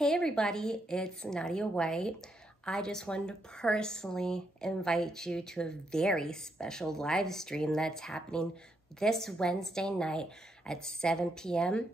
Hey everybody, it's Nadia White. I just wanted to personally invite you to a very special live stream that's happening this Wednesday night at 7 p.m.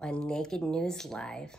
on Naked News Live.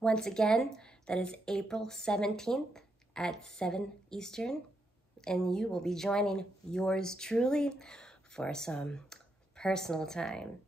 Once again, that is April 17th at 7 Eastern, and you will be joining yours truly for some personal time.